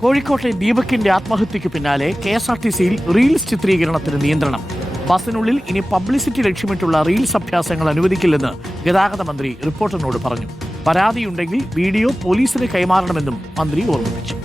കോഴിക്കോട്ടെ ദീപക്കിന്റെ ആത്മഹത്യക്ക് പിന്നാലെ കെ എസ് ആർ ടി സിയിൽ റീൽസ് ചിത്രീകരണത്തിന് നിയന്ത്രണം. ബസ്സിനുള്ളിൽ ഇനി പബ്ലിസിറ്റി ലക്ഷ്യമിട്ടുള്ള റീൽസ് അഭ്യാസങ്ങൾ അനുവദിക്കില്ലെന്ന് ഗതാഗത മന്ത്രി റിപ്പോർട്ടറിനോട് പറഞ്ഞു. പരാതിയുണ്ടെങ്കിൽ വീഡിയോ പോലീസിന് കൈമാറണമെന്നും മന്ത്രി ഓർമ്മിപ്പിച്ചു.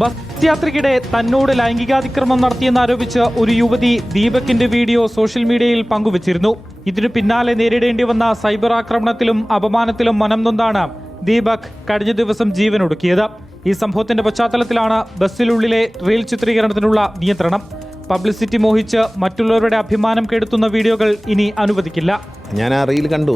ബസ് യാത്രയ്ക്കിടെ തന്നോട് ലൈംഗികാതിക്രമം നടത്തിയെന്നാരോപിച്ച് ഒരു യുവതി ദീപക്കിന്റെ വീഡിയോ സോഷ്യൽ മീഡിയയിൽ പങ്കുവച്ചിരുന്നു. ഇതിനു പിന്നാലെ നേരിടേണ്ടി വന്ന സൈബർ ആക്രമണത്തിലും അപമാനത്തിലും മനം നൊന്താണ് ദീപക് കഴിഞ്ഞ ദിവസം ജീവനൊടുക്കിയത്. ഈ സംഭവത്തിന്റെ പശ്ചാത്തലത്തിലാണ് ബസ്സിനുള്ളിലെ റീൽ ചിത്രീകരണത്തിനുള്ള നിയന്ത്രണം. പബ്ലിസിറ്റി മോഹിച്ച് മറ്റുള്ളവരുടെ അഭിമാനം കെടുത്തുന്ന വീഡിയോകൾ ഇനി അനുവദിക്കില്ല. ഞാൻ ആ റീൽ കണ്ടു.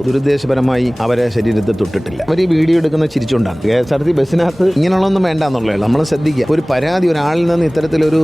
ദുരുദ്ദേശപരമായി അവരെ ശരീരത്തിൽ തൊട്ടിട്ടില്ല. അവർ ഈ വീഡിയോ എടുക്കുന്ന ചിരിച്ചുകൊണ്ടാണ്. കെ എസ് ആർ ടി ബസ്സിനകത്ത് ഇങ്ങനെയുള്ളതൊന്നും വേണ്ട എന്നുള്ളത് നമ്മൾ ശ്രദ്ധിക്കുക. ഒരു പരാതി ഒരാളിൽ നിന്ന് ഇത്തരത്തിലൊരു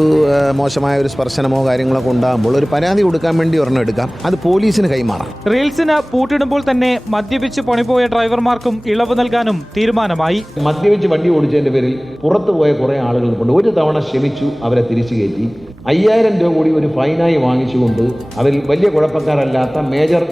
മോശമായ ഒരു സ്പർശനമോ കാര്യങ്ങളൊക്കെ ഉണ്ടാകുമ്പോൾ ഒരു പരാതി കൊടുക്കാൻ വേണ്ടി ഒരെണ്ണം എടുക്കാം. അത് പോലീസിന് കൈമാറാം. റീൽസിന് പൂട്ടിടുമ്പോൾ തന്നെ മദ്യപിച്ച് പണിപോയ ഡ്രൈവർമാർക്കും ഇളവ് നൽകാനും തീരുമാനമായി. മദ്യപിച്ച് വണ്ടി ഓടിച്ചതിന്റെ പേരിൽ പുറത്തു പോയ കുറെ ആളുകൾ കൊണ്ട് ഒരു തവണ ക്ഷമിച്ചു അവരെ തിരിച്ചു കയറ്റി. അയ്യായിരം രൂപ കൂടി ഒരു ഫൈനായി വാങ്ങിച്ചുകൊണ്ട് അവരിൽ വലിയ കുഴപ്പക്കാരല്ലാത്ത മേജർ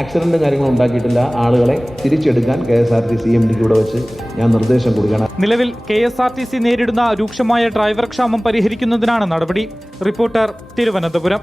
ആക്സിഡന്റ് കാര്യങ്ങൾ ഉണ്ടാക്കിയിട്ടില്ല. ആളുകളെ തിരിച്ചെടുക്കാൻ K S R T C M ഡിക്ക് വെച്ച് ഞാൻ നിർദ്ദേശം കൊടുക്കണം. നിലവിൽ K S R T C നേരിടുന്ന രൂക്ഷമായ ഡ്രൈവർ ക്ഷാമം പരിഹരിക്കുന്നതിനാണ് നടപടി. റിപ്പോർട്ടർ തിരുവനന്തപുരം.